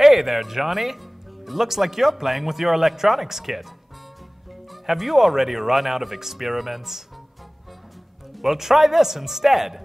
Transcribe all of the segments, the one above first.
Hey there, Johnny. It looks like you're playing with your electronics kit. Have you already run out of experiments? Well, try this instead.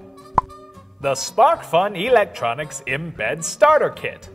The SparkFun Electronics mbed Starter Kit.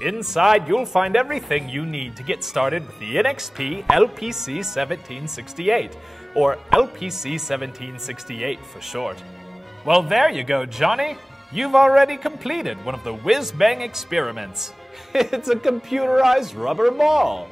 Inside, you'll find everything you need to get started with the NXP LPC 1768, or LPC 1768 for short. Well, there you go, Johnny. You've already completed one of the whiz bang experiments. It's a computerized rubber ball.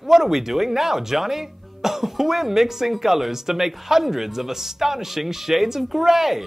What are we doing now, Johnny? We're mixing colors to make hundreds of astonishing shades of gray.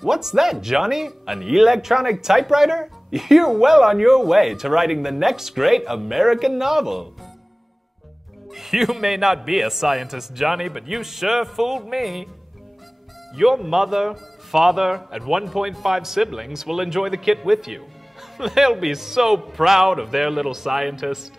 What's that, Johnny? An electronic typewriter? You're well on your way to writing the next great American novel. You may not be a scientist, Johnny, but you sure fooled me. Your mother, father, and 1.5 siblings will enjoy the kit with you. They'll be so proud of their little scientist.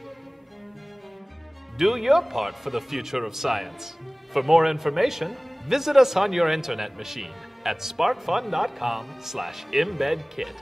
Do your part for the future of science. For more information, visit us on your internet machine at sparkfun.com slash embedkit.